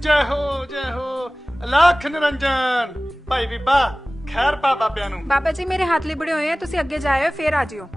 ਜੈ ਹੋ ਜੈ ਹੋ। ਲੱਖ ਨਿਰੰਜਨ। ਭਾਈ ਬੀਬਾ ਖੈਰ ਪਾ ਬਾਬਿਆਂ ਨੂੰ। ਬਾਬਾ ਜੀ ਮੇਰੇ ਹੱਥ ਲਿਬੜੇ ਹੋਏ ਆ ਤੁਸੀਂ ਅੱਗੇ ਜਾਇਓ ਫੇਰ ਆ ਜਿਓ।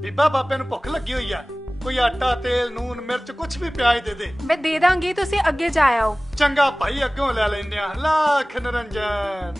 ਬੀਬਾ ਬਾਬਿਆਂ ਨੂੰ ਭੁੱਖ ਲੱਗੀ ਹੋਈ ਆ। ਕੋਈ ਆਟਾ ਤੇਲ ਨੂਨ ਮਿਰਚ ਕੁਝ ਵੀ ਪਿਆਜ ਦੇ ਦੇ। ਮੈਂ ਦੇ ਦਾਂਗੀ ਤੁਸੀਂ ਅੱਗੇ ਜਾਇਓ ਚੰਗਾ ਭਾਈ ਅੱਗੋਂ ਲੈ ਲੈਂਦੇ ਆ। ਲੱਖ ਨਿਰੰਜਨ।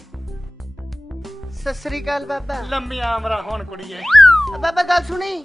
ਸਤਿ ਸ੍ਰੀ ਅਕਾਲ ਬਾਬਾ। ਲੰਮੀਆਂ ਉਮਰਾਂ ਹੋਣ ਕੁੜੀਏ। ਬਾਬਾ ਗੱਲ ਸੁਣੀ?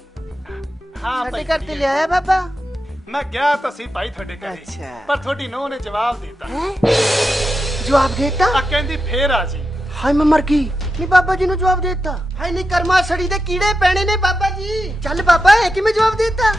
ਹਾਂ ਸਾਡੇ ਭਾਈ ਘਰ ਤੇ। ਲਿਆਇਆ ਬਾਬਾ? ਮੈਂ ਗਿਆ ਤਾਂ ਸੀ ਭਾਈ ਤੁਹਾਡੇ ਘਰੇ ਅੱਛਾ। ਪਰ ਤੁਹਾਡੀ ਨੂੰਹ ਨੇ ਜਵਾਬ ਦਿੱਤਾ। ਹੈ? ਜਵਾਬ ਦੇਤਾ? ਆ ਕਹਿੰਦੀ ਫੇਰ ਆ ਜੀ। ਹਾਏ ਮੈਂ ਮਰ ਗਈ। ਨਹੀਂ ਬਾਬਾ ਜੀ ਨੂੰ ਜਵਾਬ ਦੇਤਾ। ਹਾਏ ਨਹੀਂ ਕਰਮਾ ਸੜੀ ਦੇ ਕੀੜੇ ਪੈਣੇ ਨੇ ਬਾਬਾ ਜੀ। ਚੱਲ ਬਾਬਾ ਇਹ ਕਿਵੇਂ ਜਵਾਬ ਦੇਤਾ?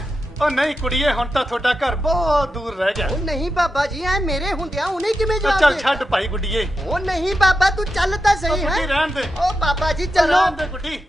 ਉਹ ਨਹੀਂ ਕੁੜੀਏ ਹੁਣ ਤਾਂ ਤੁਹਾਡਾ ਘਰ ਬਹੁਤ ਦੂਰ ਰਹਿ ਗਿਆ। ਉਹ ਨਹੀਂ ਬਾਬਾ ਜੀ ਐ ਮੇਰੇ ਹੁੰਦਿਆਂ ਉਹਨੇ ਕਿਵੇਂ ਤਾਂ ਜਵਾਬ ਚੱਲ ਦੇਤਾ? ਛੱਡ ਭਾਈ ਗੁੱਡੀਏ। ਉਹ ਨਹੀਂ ਬਾਬਾ ਤੂੰ ਚੱਲ ਤਾਂ ਸਹੀ ਗੁੱਡੀ ਹੈ? ਰਹਿਣ ਦੇ। ਉਹ ਬਾਬਾ ਜੀ ਚੱਲੋ। ਰਹਿਣ ਦੇ ਗੁੱਡੀ।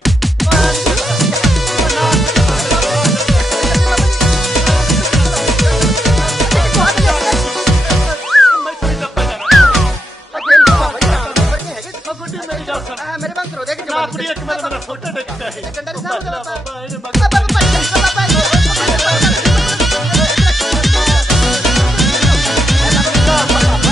ਉਹ ਗੁੱਡੀ ਮੇਰੀ ਗੱਲ ਸੁਣ ਆ ਮੇਰੇ ਬੰਦ ਕਰੋ ਦੇਖ ਨਾ ਕੁੜੀ ਇੱਕ ਮਿੰਟ ਮੇਰਾ ਫੋਟੋ ਡਿੱਗਦਾ ਹੈ ਕੰਡਾ ਨੀ ਸਾਂਭਦਾ ਬਾਬਾ। ਬਾਬਾ ਇਹਨੇ ਬਾਬਾ ਬਾਬਾ ਬਾਬਾ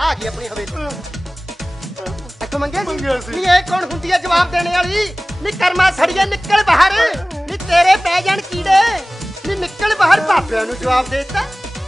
ਆ ਗਈ ਆਪਣੀ ਹਵੇਲੀ ਮੰਗਿਆ ਸੀ ਮੰਗਿਆ ਸੀ। ਨਹੀਂ ਇਹ ਕੌਣ ਹੁੰਦੀ ਹੈ ਜਵਾਬ ਦੇਣੇ ਵਾਲੀ? ਨੀ ਕਰਮਾ ਸੜੀਏ ਨਿਕਲ ਬਾਹਰ। ਨੀ ਤੇਰੇ ਪੈ ਜਾਣ ਕੀੜੇ। ਨੀ ਨਿਕਲ ਬਾਹਰ। ਪਾਪਿਆਂ ਨੂੰ ਜਵਾਬ ਦੇ ਦਿੱਤਾ।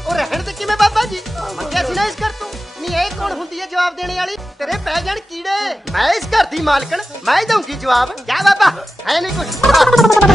ਉਹ ਰਹਿਣ ਤੇ ਕਿਵੇਂ ਬਾਬਾ ਜੀ? ਮੰਗਿਆ ਸੀ ਨਾ ਇਸ ਘਰ ਤੋਂ। ਨੀ ਇਹ ਕੌਣ ਹੁੰਦੀ ਹੈ ਜਵਾਬ ਦੇਣੇ ਵਾਲੀ? ਤੇਰੇ ਪੈ ਜਾਣ ਕੀੜੇ। ਮੈਂ ਇਸ ਘਰ ਦੀ ਮਾਲਕਣ। ਮੈਂ ਦਊਂਗੀ ਜਵਾਬ। ਜਾ ਬਾਬਾ? ਹੈ ਨਹੀਂ ਕੁਝ